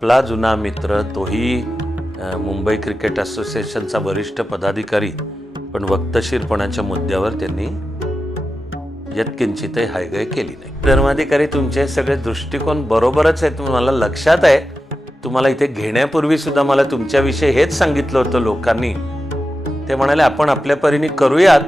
आपला जुना मित्र तोही मुंबई क्रिकेट असोसिएशनचा वरिष्ठ पदाधिकारी पण वक्तशीरपणाच्या मुद्द्यावर त्यांनी यत्किंचितही हायगय केली नाही. धर्माधिकारी तुमचे सगळे दृष्टिकोन बरोबरच आहेत मला लक्षात आहे. तुम्हाला इथे घेण्यापूर्वी सुद्धा मला तुमच्याविषयी हेच सांगितलं होतं लोकांनी. ते म्हणाले आपण आपल्या परीने करूयात.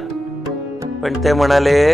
पण ते म्हणाले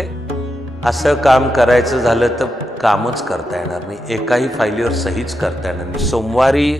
असं काम करायचं झालं तर कामच करता येणार नाही. एकाही फाईलीवर सहीच करता येणार नाही. सोमवारी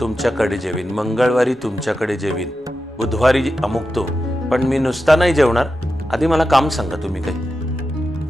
तुमच्याकडे जेवीन मंगळवारी तुमच्याकडे जेवीन बुधवारी अमुकतो पण मी नुसता नाही जेवणार. आधी मला काम सांगा तुम्ही काही.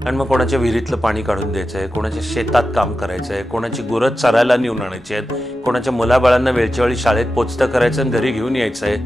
आणि मग कोणाच्या विहिरीतलं पाणी काढून द्यायचं आहे कोणाच्या शेतात काम करायचं आहे कोणाची गुरं चरायला नेऊन आणायची आहेत कोणाच्या मुलाबाळांना वेळच्या वेळी शाळेत पोचतं करायचं आणि घरी घेऊन यायचं आहे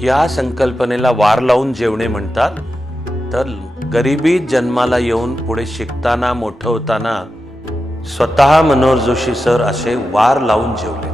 ह्या संकल्पनेला वार लावून जेवणे म्हणतात. तर गरिबी जन्माला येऊन पुढे शिकताना मोठं होताना स्वतः मनोहर जोशी सर असे वार लावून जेवले.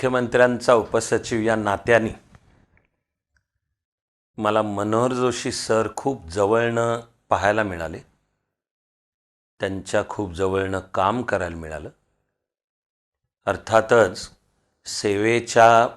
मुख्यमंत्र्यांचा उपसचिव या नात्याने. मला मनोहर जोशी सर खूप जवळनं पाहायला मिळाले. त्यांच्या खूप जवळनं काम करायला मिळालं. अर्थातच सेवेच्या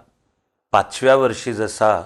पाचव्या वर्षी जसा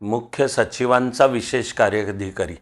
मुख्य सचिवांचा विशेष कार्याधिकारी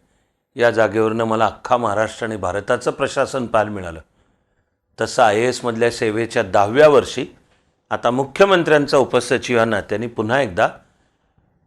या जागेवरनं मला अख्खा महाराष्ट्र आणि भारताचं प्रशासन पाहायला मिळालं. तसं आय एसमधल्या सेवेच्या दहाव्या वर्षी आता मुख्यमंत्र्यांचा उपसचिव त्यांनी पुन्हा एकदा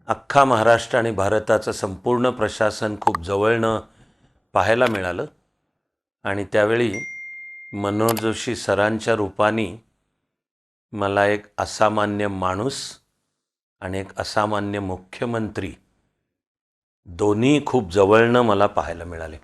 अख्खा महाराष्ट्र आणि भारताचं संपूर्ण प्रशासन खूप जवळनं पाहायला मिळालं. आणि त्यावेळी मनोहर जोशी सरांच्या रूपाने मला एक असामान्य माणूस आणि एक असामान्य मुख्यमंत्री दोन्ही खूप जवळनं मला पाहायला मिळाले.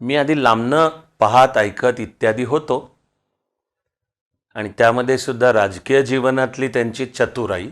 मी आधी लांबनं पाहत ऐकत इत्यादी होतो. आणि त्यामध्ये सुद्धा राजकीय जीवनातली त्यांची चतुराई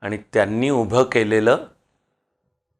आणि त्यांनी उभं केलेलं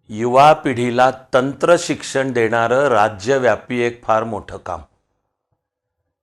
युवा पिढीला तंत्र शिक्षण देणारं राज्यव्यापी एक फार मोठं काम.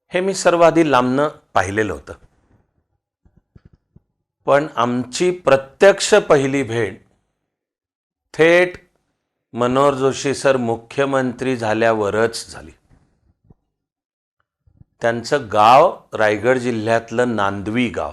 हे मी सर्व आधी लांबनं पाहिलेलं होतं. पण आमची प्रत्यक्ष पहिली भेट थेट मनोहर जोशी सर मुख्यमंत्री झाल्यावरच झाली. त्यांचं गाव रायगड जिल्ह्यातलं नांदवी गाव.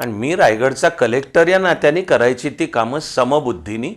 आणि मी रायगडचा कलेक्टर या नात्याने करायची ती कामं समबुद्धीनी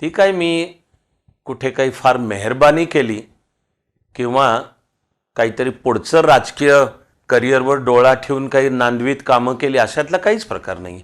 ती काय मी कुठे काही फार मेहरबानी केली किंवा काहीतरी पुढचं राजकीय करिअरवर डोळा ठेवून काही नांदवीत कामं केली अशातला काहीच प्रकार नाही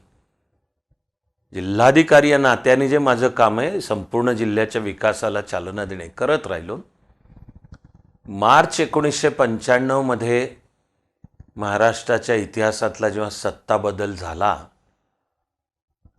जिल्हाधिकारी या नात्याने जे माझं काम आहे संपूर्ण जिल्ह्याच्या विकासाला चालना देणे करत राहिलो. मार्च एकोणीसशे पंच्याण्णवमध्ये महाराष्ट्राच्या इतिहासातला जेव्हा सत्ता बदल झाला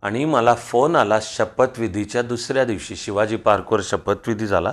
आणि मला फोन आला शपथविधीच्या दुसऱ्या दिवशी शिवाजी पार्कवर शपथविधी झाला.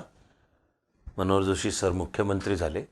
मनोहर जोशी सर मुख्यमंत्री झाले.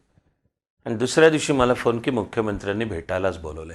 आणि दुसऱ्या दिवशी मला फोन की मुख्यमंत्र्यांनी भेटायलाच बोलवले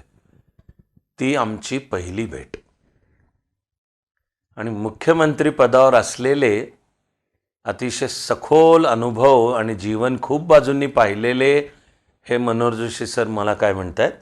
ती आमची पहिली भेट. आणि मुख्यमंत्री पदावर असलेले अतिशय सखोल अनुभव आणि जीवन खूप बाजूंनी पाहिलेले हे मनोहर जोशी सर मला काय म्हणत आहेत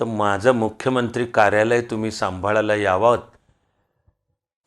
तर माझं मुख्यमंत्री कार्यालय तुम्ही सांभाळायला यावं.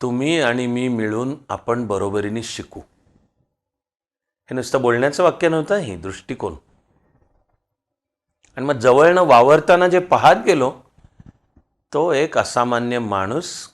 तुम्ही आणि मी मिळून आपण बरोबरीने शिकू. हे नुसतं बोलण्याचं वाक्य नव्हतं ही दृष्टिकोन. आणि मग जवळनं वावरताना जे पाहत गेलो तो एक असामान्य माणूस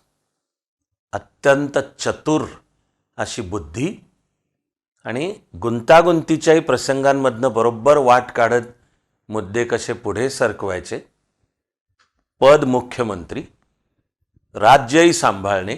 अत्यंत चतुर अशी बुद्धी आणि गुंतागुंतीच्याही प्रसंगांमधनं बरोबर वाट काढत मुद्दे कसे पुढे सरकवायचे? पद मुख्यमंत्री राज्यही सांभाळणे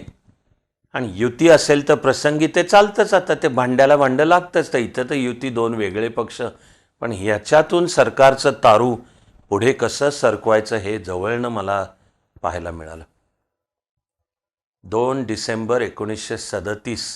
आणि युती असेल तर प्रसंगी ते चालतंच आता ते भांड्याला भांडं लागतंच. तर इथं तर युती दोन वेगळे पक्ष पण ह्याच्यातून सरकारचं तारू पुढे कसं सरकवायचं हे जवळनं मला पाहायला मिळालं. दोन डिसेंबर एकोणीसशे सदतीस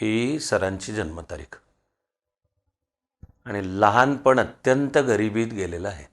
ही सरांची जन्मतारीख. आणि लहानपण अत्यंत गरिबीत गेलेलं आहे.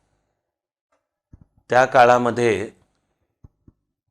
त्या काळामध्ये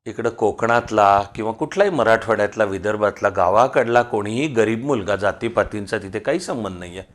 इकडं कोकणातला किंवा कुठलाही मराठवाड्यातला विदर्भातला गावाकडला कोणीही गरीब मुलगा जातीपातींचा तिथे काही संबंध नाही आहे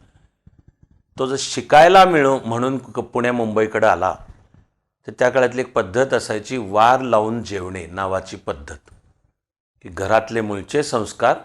तो जर शिकायला मिळू म्हणून पुण्या मुंबईकडं आला तर त्या काळातली एक पद्धत असायची वार लावून जेवणे नावाची पद्धत. की घरातले मूळचे संस्कार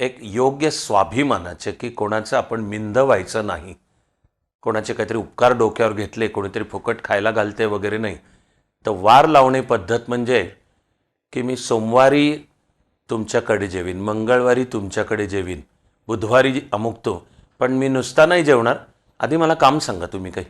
एक योग्य स्वाभिमानाचे की कोणाचं आपण मिंद व्हायचं नाही. कोणाचे काहीतरी उपकार डोक्यावर घेतले कोणीतरी फुकट खायला घालते वगैरे नाही. तर वार लावणे पद्धत म्हणजे की मी सोमवारी तुमच्याकडे जेवीन मंगळवारी तुमच्याकडे जेवीन बुधवारी अमुकतो पण मी नुसता नाही जेवणार. आधी मला काम सांगा तुम्ही काही.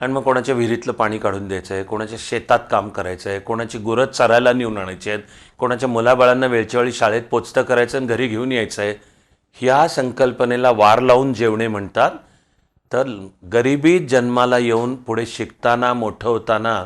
आणि मग कोणाच्या विहिरीतलं पाणी काढून द्यायचं आहे कोणाच्या शेतात काम करायचं आहे कोणाची गुरं चरायला नेऊन आणायची आहेत कोणाच्या मुलाबाळांना वेळच्या वेळी शाळेत पोचतं करायचं आणि घरी घेऊन यायचं आहे ह्या संकल्पनेला वार लावून जेवणे म्हणतात. तर गरिबी जन्माला येऊन पुढे शिकताना मोठं होताना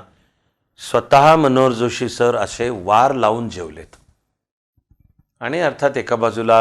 स्वतः मनोहर जोशी सर असे वार लावून जेवलेत. आणि अर्थात एका बाजूला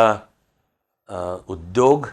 उद्योग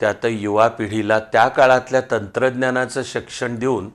त्यात युवा पिढीला त्या काळातल्या तंत्रज्ञानाचं शिक्षण देऊन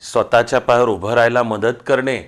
स्वतःच्या पायावर उभं राहायला मदत करणे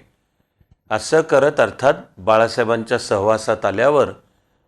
असं करत अर्थात बाळासाहेबांच्या सहवासात आल्यावर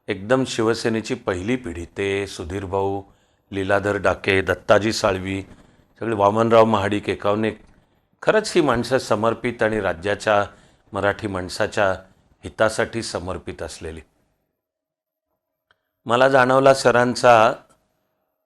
एकदम शिवसेनेची पहिली पिढी. ते सुधीर भाऊ लीलाधर डाके दत्ताजी साळवी सगळे वामनराव महाडिक एकावने खरंच ही माणसं समर्पित आणि राज्याच्या मराठी माणसाच्या हितासाठी समर्पित असलेली. मला जाणवला सरांचा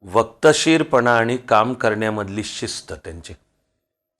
वक्तशीरपणा आणि काम करण्यामधली शिस्त त्यांची.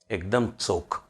एकदम चोख.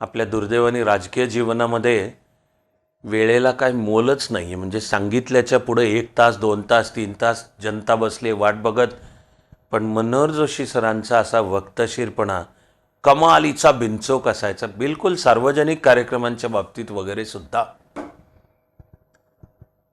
आपल्या दुर्दैवाने राजकीय जीवनामध्ये वेळेला काय मोलच नाही आहे म्हणजे सांगितल्याच्या पुढे एक तास दोन तास तीन तास जनता बसली वाट बघत. पण मनोहर जोशी सरांचा असा वक्तशीरपणा कमालीचा बिनचोक असायचा. बिलकुल सार्वजनिक कार्यक्रमांच्या बाबतीत वगैरे सुद्धा.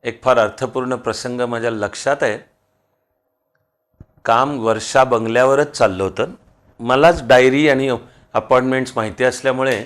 एक फार अर्थपूर्ण प्रसंग माझ्या लक्षात आहे. काम वर्षा बंगल्यावरच चाललं होतं. मलाच डायरी आणि अपॉइंटमेंट्स माहिती असल्यामुळे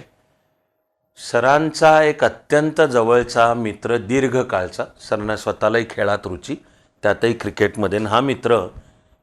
सरांचा एक अत्यंत जवळचा मित्र दीर्घकाळचा सरांना स्वतःलाही खेळात रुची त्यातही क्रिकेटमध्ये. हा मित्र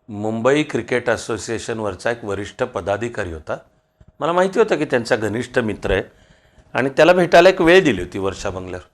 मुंबई क्रिकेट असोसिएशनवरचा एक वरिष्ठ पदाधिकारी होता. मला माहिती होतं की त्यांचा घनिष्ठ मित्र आहे आणि त्याला भेटायला एक वेळ दिली होती वर्षा बंगल्यावर.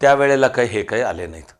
त्यावेळेला काही हे काही आले नाहीत.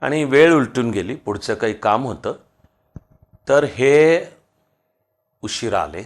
आणि वेळ उलटून गेली. पुढचं काही काम होतं. तर हे उशिरा आले.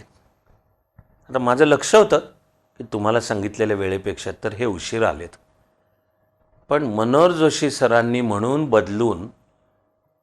आता माझं लक्ष होतं की तुम्हाला सांगितलेल्या वेळेपेक्षा तर हे उशिरा आलेत. पण मनोहर जोशी सरांनी म्हणून बदलून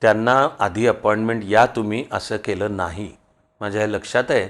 त्यांना आधी अपॉइंटमेंट या तुम्ही असं केलं नाही. माझ्या हे लक्षात आहे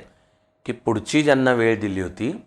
की पुढची ज्यांना वेळ दिली होती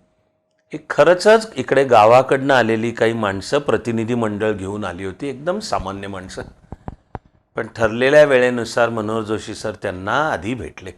हे खरंचच इकडे गावाकडनं आलेली काही माणसं प्रतिनिधी मंडळ घेऊन आली होती एकदम सामान्य माणसं. पण ठरलेल्या वेळेनुसार मनोहर जोशी सर त्यांना आधी भेटले.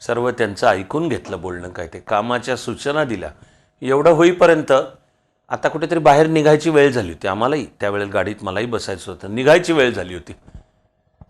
सर्व त्यांचं ऐकून घेतलं बोलणं काय ते. कामाच्या सूचना दिल्या. एवढं होईपर्यंत आता कुठेतरी बाहेर निघायची वेळ झाली होती. आम्हालाही त्यावेळेला गाडीत मलाही बसायचं होतं. निघायची वेळ झाली होती.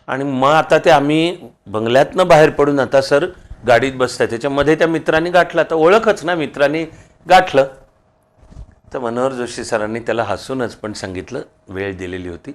आणि मग आता ते आम्ही बंगल्यातनं बाहेर पडून आता सर गाडीत बसताय. त्याच्यामध्ये त्या मित्रांनी गाठला. तर ओळखच ना मित्रांनी गाठलं. तर मनोहर जोशी सरांनी त्याला हसूनच पण सांगितलं वेळ दिलेली होती.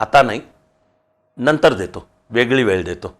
आता नाही नंतर देतो वेगळी वेळ देतो.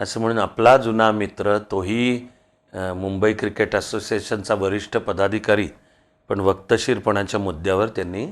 असं म्हणून आपला जुना मित्र तोही मुंबई क्रिकेट असोसिएशनचा वरिष्ठ पदाधिकारी पण वक्तशीरपणाच्या मुद्द्यावर त्यांनी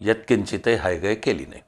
यत्किंचितही हायगय केली नाही.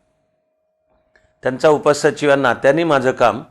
त्यांचा उपसचिव या नात्याने माझं काम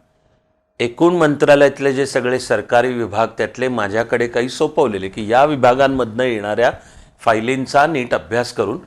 एकूण मंत्रालयातले जे सगळे सरकारी विभाग त्यातले माझ्याकडे काही सोपवलेले की या विभागांमधनं येणाऱ्या फायलींचा नीट अभ्यास करून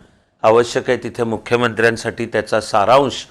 आवश्यक आहे तिथे मुख्यमंत्र्यांसाठी त्याचा सारांश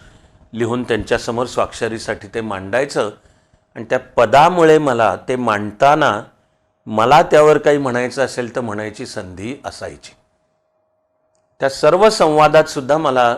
लिहून त्यांच्यासमोर स्वाक्षरीसाठी ते मांडायचं. आणि त्या पदामुळे मला ते मांडताना मला त्यावर काही म्हणायचं असेल तर म्हणायची संधी असायची. त्या सर्व संवादात सुद्धा मला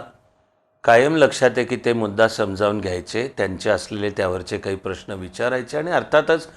कायम लक्षात आहे की ते मुद्दा समजावून घ्यायचे त्यांचे असलेले त्यावरचे काही प्रश्न विचारायचे आणि अर्थातच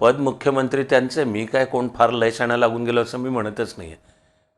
पद मुख्यमंत्री त्यांचे मी काय कोण फार लयशाणा लागून गेलो असं मी म्हणतच नाही आहे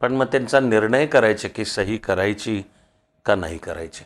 पण मग त्यांचा निर्णय करायचे की सही करायची का नाही करायची?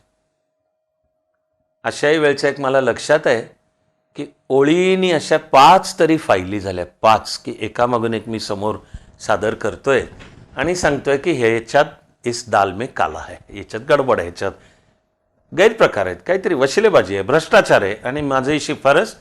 अशाही वेळचं एक मला लक्षात आहे की ओळीनी अशा पाच तरी फायली झाल्या पाच की एकामागून एक मी समोर सादर करतोय आणि सांगतोय की ह्याच्यात इस दाल में काला आहे याच्यात गडबड आहे ह्याच्यात गैरप्रकार आहेत. काहीतरी वशिलेबाजी आहे भ्रष्टाचार आहे आणि माझी शिफारस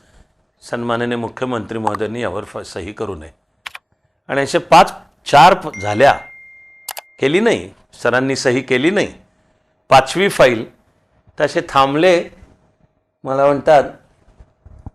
सन्माननीय मुख्यमंत्री महोदयांनी यावर फ- सही करू नये. आणि असे पाच चार झाल्या. केली नाही. सरांनी सही केली नाही. पाचवी फाईल. तसे थांबले. मला म्हणतात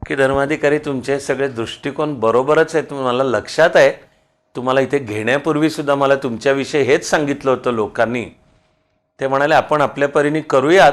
की धर्माधिकारी तुमचे सगळे दृष्टिकोन बरोबरच आहेत. मला लक्षात आहे. तुम्हाला इथे घेण्यापूर्वीसुद्धा मला तुमच्याविषयी हेच सांगितलं होतं लोकांनी. ते म्हणाले आपण आपल्या परीने करूयात.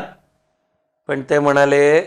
पण ते म्हणाले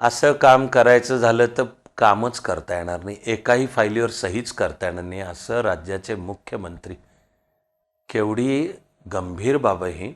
असं काम करायचं झालं तर कामच करता येणार नाही. एकाही फायलीवर सहीच करता येणार नाही. असं राज्याचे मुख्यमंत्री केवढी गंभीर बाब ही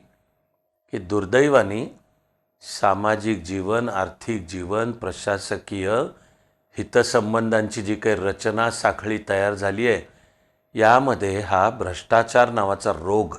की दुर्दैवाने सामाजिक जीवन आर्थिक जीवन प्रशासकीय हितसंबंधांची जी काही रचना साखळी तयार झाली आहे यामध्ये हा भ्रष्टाचार नावाचा रोग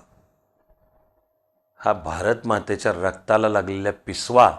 हा भारत मातेच्या रक्ताला लागलेल्या पिसवा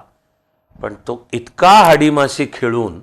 पण तो इतका हाडीमाशी खेळून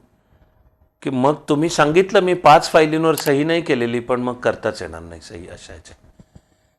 की मग तुम्ही सांगितलं मी पाच फायलींवर सही नाही केलेली पण मग करताच येणार नाही सही अशायचे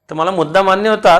तर मला मुद्दा मान्य होता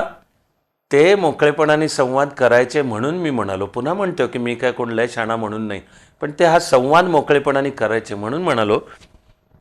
ते मोकळेपणाने संवाद करायचे म्हणून मी म्हणालो. पुन्हा म्हणतो की मी काय कोण लय शाणा म्हणून नाही पण ते हा संवाद मोकळेपणाने करायचे म्हणून म्हणालो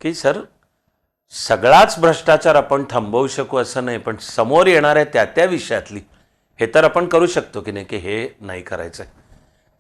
की सर सगळाच भ्रष्टाचार आपण थांबवू शकू असं नाही पण समोर येणाऱ्या त्या त्या विषयातली हे तर आपण करू शकतो की नाही की हे नाही करायचं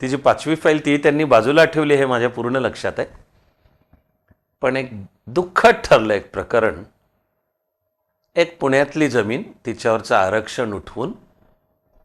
ती जी पाचवी फाईल ती त्यांनी बाजूला ठेवली हे माझ्या पूर्ण लक्षात आहे. पण एक दुःखद ठरलं एक प्रकरण. एक पुण्यातली जमीन तिच्यावरचं आरक्षण उठवून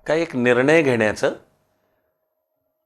काही एक निर्णय घेण्याचं.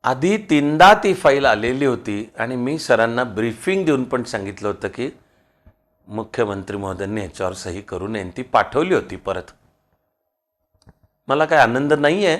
आधी तीनदा ती फाईल आलेली होती आणि मी सरांना ब्रीफिंग देऊन पण सांगितलं होतं की मुख्यमंत्री महोदयांनी ह्याच्यावर सही करून नये ती पाठवली होती परत. मला काय आनंद नाही आहे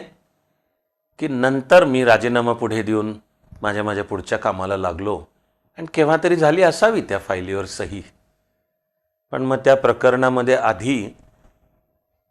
की नंतर मी राजीनामा पुढे देऊन माझ्या माझ्या पुढच्या कामाला लागलो. आणि केव्हा तरी झाली असावी त्या फायलीवर सही. पण मग त्या प्रकरणामध्ये आधी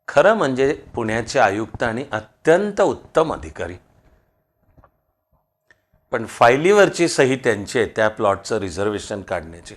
खरं म्हणजे पुण्याचे आयुक्त आणि अत्यंत उत्तम अधिकारी. पण फायलीवरची सही त्यांची आहे त्या प्लॉटचं रिझर्वेशन काढण्याचे.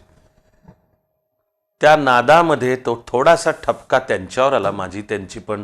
त्या नादामध्ये तो थोडासा ठपका त्यांच्यावर आला माझी त्यांची पण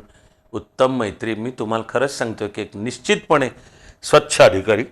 उत्तम मैत्री. मी तुम्हाला खरंच सांगतो की एक निश्चितपणे स्वच्छ अधिकारी.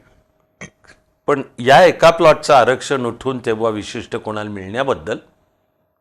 पण या एका प्लॉटचं आरक्षण उठून तेव्हा विशिष्ट कोणाला मिळण्याबद्दल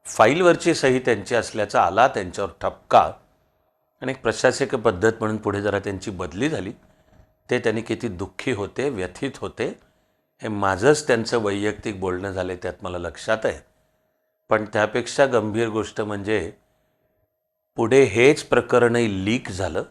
फाईलवरची सही त्यांची असल्याचा आला त्यांच्यावर ठपका. आणि एक प्रशासकीय पद्धत म्हणून पुढे जरा त्यांची बदली झाली. ते त्यांनी किती दुःखी होते व्यथित होते. हे माझंच त्यांचं वैयक्तिक बोलणं झालं त्यात मला लक्षात आहे. पण त्यापेक्षा गंभीर गोष्ट म्हणजे पुढे हेच प्रकरणही लीक झालं.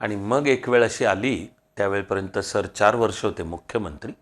आणि मग एक वेळ अशी आली त्यावेळेपर्यंत सर चार वर्ष होते मुख्यमंत्री.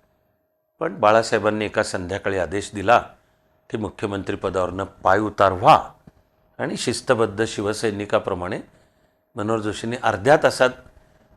पण बाळासाहेबांनी एका संध्याकाळी आदेश दिला की मुख्यमंत्रीपदावरनं पाय उतार व्हा आणि शिस्तबद्ध शिवसैनिकाप्रमाणे मनोहर जोशींनी अर्ध्या तासात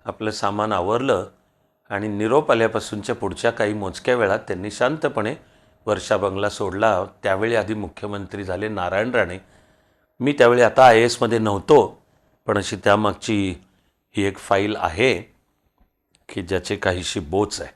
आपलं सामान आवरलं आणि निरोप आल्यापासूनच्या पुढच्या काही मोजक्या वेळात त्यांनी शांतपणे वर्षा बंगला सोडला. त्यावेळी आधी मुख्यमंत्री झाले नारायण राणे. मी त्यावेळी आता आय एसमध्ये नव्हतो पण अशी त्यामागची ही एक फाईल आहे की ज्याची काहीशी बोच आहे.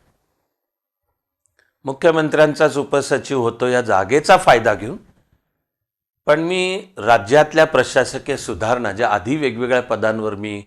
मुख्यमंत्र्यांचाच उपसचिव होतो या जागेचा फायदा घेऊन पण मी राज्यातल्या प्रशासकीय सुधारणा ज्या आधी वेगवेगळ्या पदांवर मी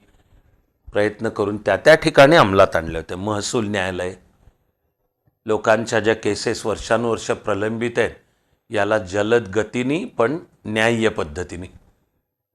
प्रयत्न करून त्या त्या ठिकाणी अंमलात आणले होते. महसूल न्यायालय लोकांच्या ज्या केसेस वर्षानुवर्ष प्रलंबित आहेत याला जलद गतीने पण न्याय्य पद्धतीने.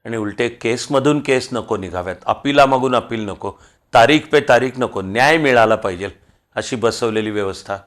आणि उलटे केसमधून केस नको निघाव्यात. अपिलामागून अपील नको. तारीख पे तारीख नको. न्याय मिळाला पाहिजे अशी बसवलेली व्यवस्था.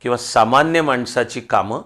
किंवा सामान्य माणसाची कामं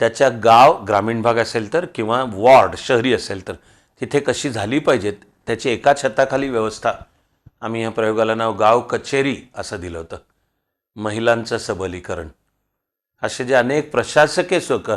त्याच्या गाव ग्रामीण भाग असेल तर किंवा वॉर्ड शहरी असेल तर तिथे कशी झाली पाहिजेत त्याची एका छताखाली व्यवस्था. आम्ही या प्रयोगाला नाव गाव कचेरी असं दिलं होतं. महिलांचं सबलीकरण. असे जे अनेक प्रशासकीय सुख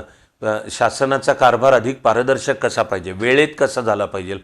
शासनाचा कारभार अधिक पारदर्शक कसा पाहिजे वेळेत कसा झाला पाहिजे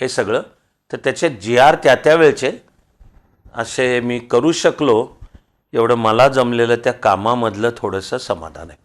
हे सगळं. तर त्याचे जी आर त्या त्या वेळचे असे मी करू शकलो एवढं मला जमलेलं त्या कामामधलं थोडंसं समाधान आहे.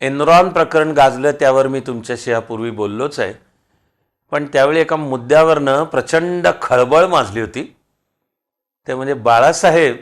एनरॉन प्रकरण गाजलं त्यावर मी तुमच्याशी यापूर्वी बोललोच आहे. पण त्यावेळी एका मुद्द्यावरनं प्रचंड खळबळ माजली होती. ते म्हणजे बाळासाहेब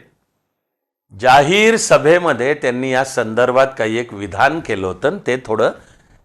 जाहीर सभेमध्ये त्यांनी या संदर्भात काही एक विधान केलं होतं आणि ते थोडं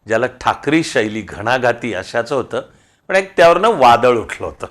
ज्याला ठाकरी शैली घणाघाती अशाचं होतं पण एक त्यावरनं वादळ उठलं होतं.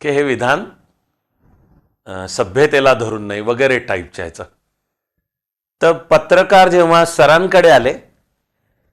की हे विधान सभ्यतेला धरून नाही वगैरे टाईपच्या ह्याचं. तर पत्रकार जेव्हा सरांकडे आले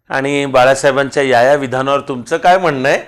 आणि बाळासाहेबांच्या या या विधानावर तुमचं काय म्हणणं आहे?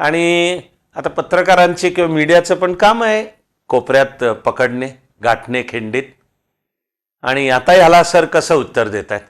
आणि आता पत्रकारांची किंवा मीडियाचं पण काम आहे कोपऱ्यात पकडणे गाठणे खिंडीत. आणि आता ह्याला सर कसं उत्तर देत आहेत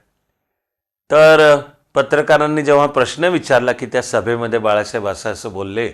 तर पत्रकारांनी जेव्हा प्रश्न विचारला की त्या सभेमध्ये बाळासाहेब असं असं बोलले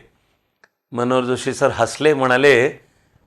मनोहर जोशी सर हसले म्हणाले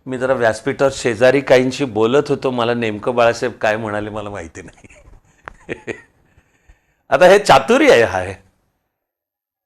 मी जरा व्यासपीठावर शेजारी काहींशी बोलत होतो मला नेमकं बाळासाहेब काय म्हणाले मला माहिती नाही. आता हे चातुर्य आहे हा आहे.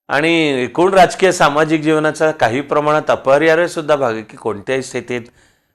आणि एकूण राजकीय सामाजिक जीवनाचा काही प्रमाणात अपरिहार्य सुद्धा भाग आहे की कोणत्याही स्थितीत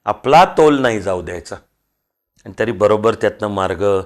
आपला तोल नाही जाऊ द्यायचा. आणि तरी बरोबर त्यातनं मार्ग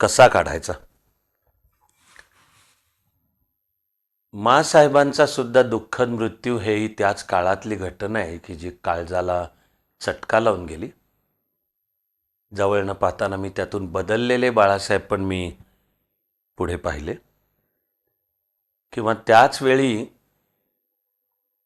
कसा काढायचा? मासाहेबांचा सुद्धा दुःखद मृत्यू हेही त्याच काळातली घटना आहे की जी काळजाला चटका लावून गेली. जवळनं पाहताना मी त्यातून बदललेले बाळासाहेब पण मी पुढे पाहिले. किंवा त्याच वेळी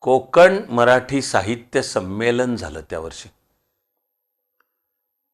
कोकण मराठी साहित्य संमेलन झालं त्या वर्षी.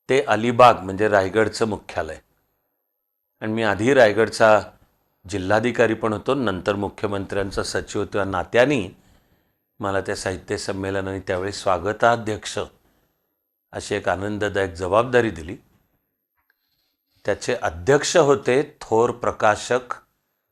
ते अलिबाग म्हणजे रायगडचं मुख्यालय. आणि मी आधी रायगडचा जिल्हाधिकारी पण होतो नंतर मुख्यमंत्र्यांचा सचिव किंवा नात्यानी मला त्या साहित्य संमेलनाने त्यावेळी स्वागताध्यक्ष अशी एक आनंददायक जबाबदारी दिली. त्याचे अध्यक्ष होते थोर प्रकाशक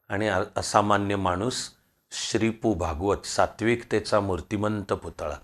आणि असामान्य माणूस श्रीपू भागवत सात्विकतेचा मूर्तिमंत पुतळा.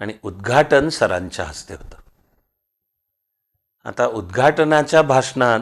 आणि उद्घाटन सरांच्या हस्ते होतं. आता उद्घाटनाच्या भाषणात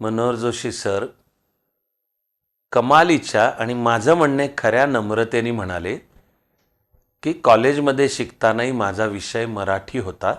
मनोहर जोशी सर कमालीच्या आणि माझं म्हणणे खऱ्या नम्रतेने म्हणाले की कॉलेजमध्ये शिकतानाही माझा विषय मराठी होता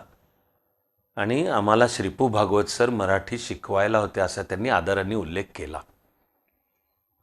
आणि आम्हाला श्रीपू भागवत सर मराठी शिकवायला होते असा त्यांनी आदराने उल्लेख केला.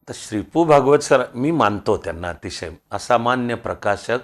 तर श्रीपू भागवत सर मी मानतो त्यांना अतिशय असामान्य प्रकाशक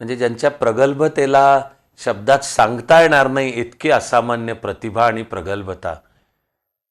म्हणजे ज्यांच्या प्रगल्भतेला शब्दात सांगता येणार नाही इतकी असामान्य प्रतिभा आणि प्रगल्भता.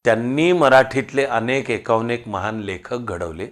त्यांनी मराठीतले अनेक एकावनेक महान लेखक घडवले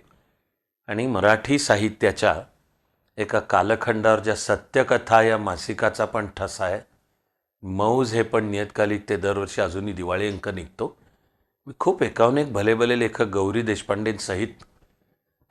आणि मराठी साहित्याच्या एका कालखंडावर ज्या सत्यकथा या मासिकाचा पण ठसा आहे मौज हे पण नियतकालिक ते दरवर्षी अजूनही दिवाळी अंक निघतो. मी खूप एकावनेक भले भले लेखक गौरी देशपांडेंसहित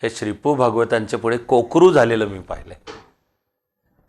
हे श्रीपू भागवतांच्या पुढे कोकरू झालेलं मी पाहिलं आहे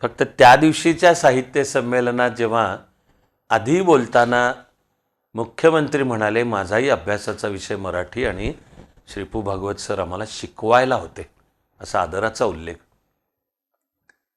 फक्त त्या दिवशीच्या साहित्य संमेलनात जेव्हा आधी बोलताना मुख्यमंत्री म्हणाले माझाही अभ्यासाचा विषय मराठी आणि श्रीपू भागवत सर आम्हाला शिकवायला होते असा आदराचा उल्लेख.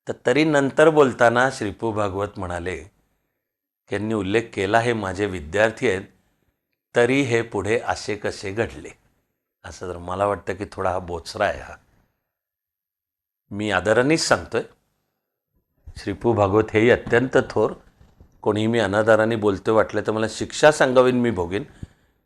तर तरी नंतर बोलताना श्रीपू भागवत म्हणाले त्यांनी उल्लेख केला हे माझे विद्यार्थी आहेत तरी हे पुढे असे कसे घडले? असं तर मला वाटतं की थोडा हा बोचरा आहे हा. मी आदरानेच सांगतोय. श्रीपू भागवत हेही अत्यंत थोर. कोणीही मी अनादाराने बोलतो वाटलं तर मला शिक्षा सांगावीन मी भोगेन.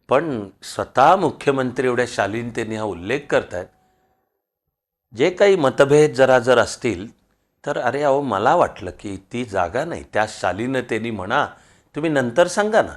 पण स्वतः मुख्यमंत्री एवढ्या शालीनतेने हा उल्लेख करतायत. जे काही मतभेद जरा जर असतील तर अरे अहो मला वाटलं की ती जागा नाही. त्या शालीनतेने म्हणा तुम्ही नंतर सांगा ना.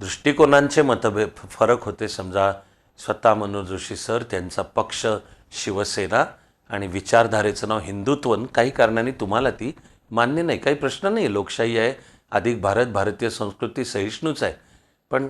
दृष्टिकोनांचे मतभेद फरक होते. समजा स्वतः मनोज जोशी सर त्यांचा पक्ष शिवसेना आणि विचारधारेचं नाव हिंदुत्वन काही कारणाने तुम्हाला ती मान्य नाही. काही प्रश्न नाही. लोकशाही आहे. अधिक भारत भारतीय संस्कृती सहिष्णूच आहे. पण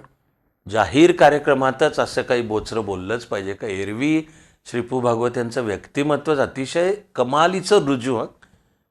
जाहीर कार्यक्रमातच असं काही बोचरं बोललंच पाहिजे का? एरवी श्रीपू भागवत यांचं व्यक्तिमत्वच अतिशय कमालीचं रुजू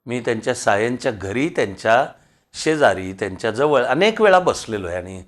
मी त्यांच्या सायांच्या घरी त्यांच्या शेजारी त्यांच्याजवळ अनेक वेळा बसलेलो आहे आणि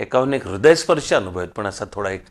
एकाहून एक हृदयस्पर्शी अनुभव आहेत. पण असा थोडा एक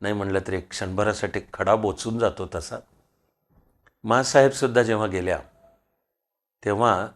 नाही म्हणलं तरी एक क्षणभरासाठी खडा बोचून जातो तसा. माँसाहेबसुद्धा जेव्हा गेल्या तेव्हा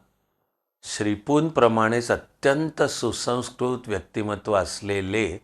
श्रीपूंप्रमाणेच अत्यंत सुसंस्कृत व्यक्तिमत्व असलेले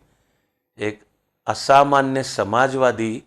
एक असामान्य समाजवादी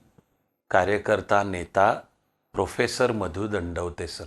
कार्यकर्ता नेता प्रोफेसर मधु दंडवते सर.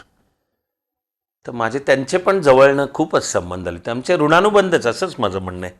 तर माझे त्यांचे पण जवळनं खूपच संबंध आले. ते आमचे ऋणानुबंधच असंच माझं म्हणणं आहे.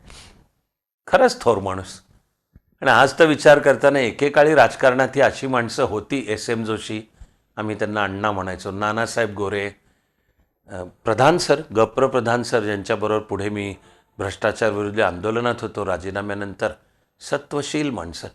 खरंच थोर माणूस. आणि आज तर विचार करताना एकेकाळी राजकारणात ही अशी माणसं होती एस एम जोशी. आम्ही त्यांना अण्णा म्हणायचो. नानासाहेब गोरे प्रधान सर गप्र प्रधान सर ज्यांच्याबरोबर पुढे मी भ्रष्टाचार विरुद्ध आंदोलनात होतो राजीनाम्यानंतर सत्वशील माणसं.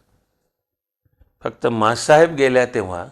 फक्त मासाहेब गेल्या तेव्हा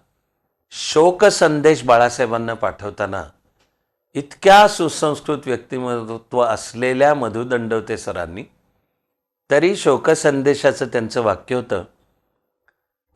शोक संदेश बाळासाहेबांना पाठवताना इतक्या सुसंस्कृत व्यक्तिमत्व असलेल्या मधुदंडवते सरांनी तरी शोकसंदेशाचं त्यांचं वाक्य होतं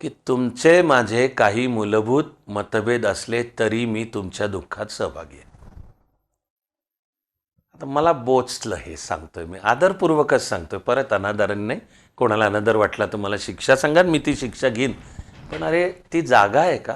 की तुमचे माझे काही मूलभूत मतभेद असले तरी मी तुमच्या दुःखात सहभागी आहे. आता मला बोचलं हे सांगतोय मी. आदरपूर्वकच सांगतोय. परत अनादराने कोणाला अनादर वाटला तर मला शिक्षा सांगा मी ती शिक्षा घेईन. पण अरे ती जागा आहे का?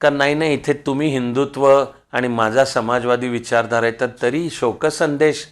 का नाही नाही इथे तुम्ही हिंदुत्व आणि माझा समाजवादी विचारधारा आहे तर तरी शोकसंदेश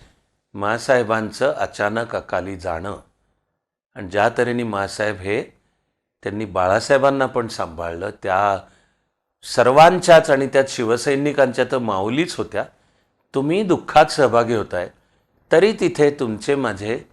मासाहेबांचं अचानक अकाली जाणं. आणि ज्या तऱ्हेने मासाहेब हे त्यांनी बाळासाहेबांना पण सांभाळलं. त्या सर्वांच्याच आणि त्यात शिवसैनिकांच्या तर माऊलीच होत्या. तुम्ही दुःखात सहभागी होताय. तरी तिथे तुमचे माझे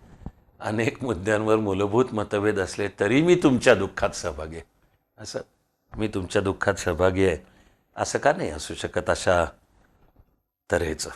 अनेक मुद्द्यांवर मूलभूत मतभेद असले तरी मी तुमच्या दुःखात सहभागी आहे. असं मी तुमच्या दुःखात सहभागी आहे. असं का नाही असू शकत अशा तऱ्हेचं?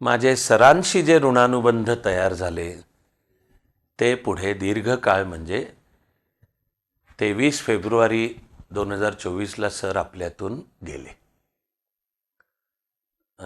माझे सरांशी जे ऋणानुबंध तयार झाले ते पुढे दीर्घकाळ म्हणजे तेवीस फेब्रुवारी दोन हजार चोवीसला सर आपल्यातून गेले.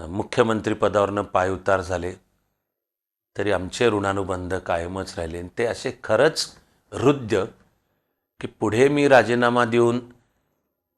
मुख्यमंत्रीपदावरनं पायउतार झाले. तरी आमचे ऋणानुबंध कायमच राहिले. ते असे खरंच हृद्य की पुढे मी राजीनामा देऊन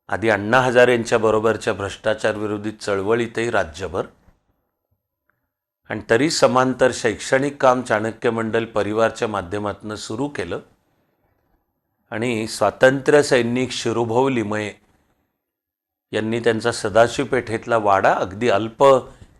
आधी अण्णा हजारेंच्या बरोबरच्या भ्रष्टाचारविरोधी चळवळीतही राज्यभर आणि तरी समांतर शैक्षणिक काम चाणक्य मंडल परिवारच्या माध्यमातून सुरू केलं. आणि स्वातंत्र्य सैनिक शिरुभाऊ लिमये यांनी त्यांचा सदाशिव पेठेतला वाडा अगदी अल्प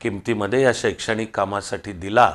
किमतीमध्ये या शैक्षणिक कामासाठी दिला.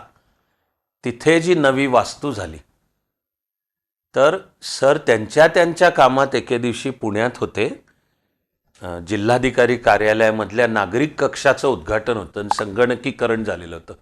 तिथे जी नवी वास्तू झाली. तर सर त्यांच्या त्यांच्या कामात एके दिवशी पुण्यात होते. जिल्हाधिकारी कार्यालयामधल्या नागरिक कक्षाचं उद्घाटन होतं आणि संगणकीकरण झालेलं होतं.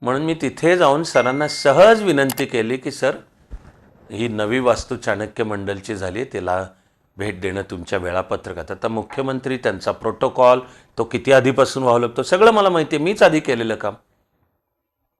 म्हणून मी तिथे जाऊन सरांना सहज विनंती केली की सर ही नवी वास्तू चाणक्य मंडलची झाली त्याला भेट देणं तुमच्या वेळापत्रकात. आता मुख्यमंत्री त्यांचा प्रोटोकॉल तो किती आधीपासून व्हावं लागतो सगळं मला माहिती आहे मीच आधी केलेलं काम.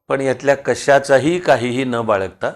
पण यातल्या कशाचाही काहीही न बाळगता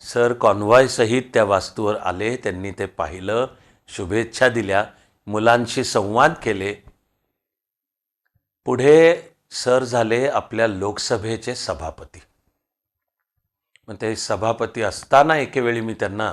सर कॉन्व्हॉयसहित त्या वास्तूवर आले त्यांनी ते पाहिलं शुभेच्छा दिल्या मुलांशी संवाद केले. पुढे सर झाले आपल्या लोकसभेचे सभापती. मग ते सभापती असताना एकेवेळी मी त्यांना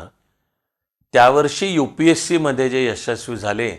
त्यावर्षी यू पी एस सीमध्ये जे यशस्वी झाले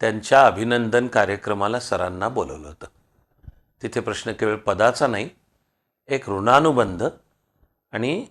त्यांच्या अभिनंदन कार्यक्रमाला सरांना बोलवलं होतं. तिथे प्रश्न केवळ पदाचा नाही एक ऋणानुबंध आणि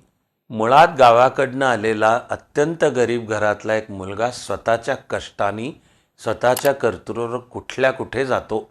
मुळात गावाकडनं आलेला अत्यंत गरीब घरातला एक मुलगा स्वतःच्या कष्टानी स्वतःच्या कर्तृत्वावर कुठल्या कुठे जातो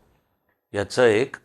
याचं एक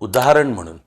उदाहरण म्हणून.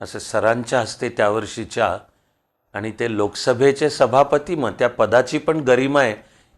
असं सरांच्या हस्ते त्या वर्षीच्या आणि ते लोकसभेचे सभापती मग त्या पदाची पण गरिमा आहे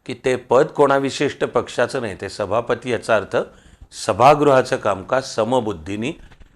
की ते पद कोणा विशिष्ट पक्षाचं नाही. ते सभापती याचा अर्थ सभागृहाचं कामकाज समबुद्धीनी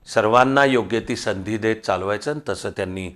सर्वांना योग्य ती संधी देत चालवायचं आणि तसं त्यांनी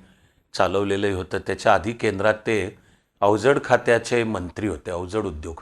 चालवलेलंही होतं. त्याच्या आधी केंद्रात ते अवजड खात्याचे मंत्री होते अवजड उद्योग.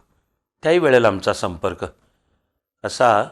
त्याही वेळेला आमचा संपर्क असा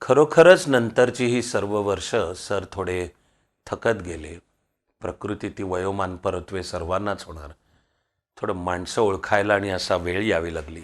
खरोखरच नंतरची ही सर्व वर्ष सर थोडे थकत गेले. प्रकृती ती वयोमान परत्वे सर्वांनाच होणार. थोडं माणसं ओळखायला आणि असा वेळ यावी लागली.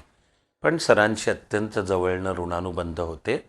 पण सरांशी अत्यंत जवळनं ऋणानुबंध होते.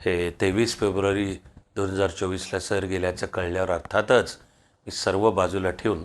हे तेवीस फेब्रुवारी दोन हजार चोवीसला सर गेल्याचं कळल्यावर अर्थातच मी सर्व बाजूला ठेवून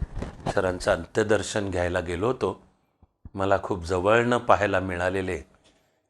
सरांचं अंत्यदर्शन घ्यायला गेलो होतो. मला खूप जवळनं पाहायला मिळालेले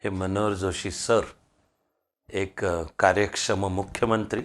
हे मनोहर जोशी सर एक कार्यक्षम मुख्यमंत्री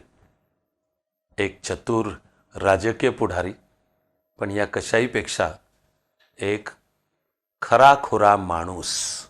एक चतुर राजकीय पुढारी पण या कशाहीपेक्षा एक खराखुरा माणूस.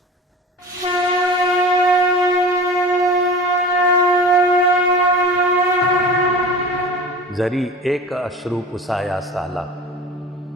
जरी एक अश्रू पुसायास आला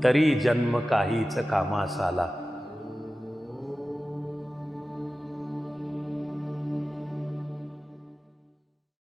तरी जन्म काहीच कामास आला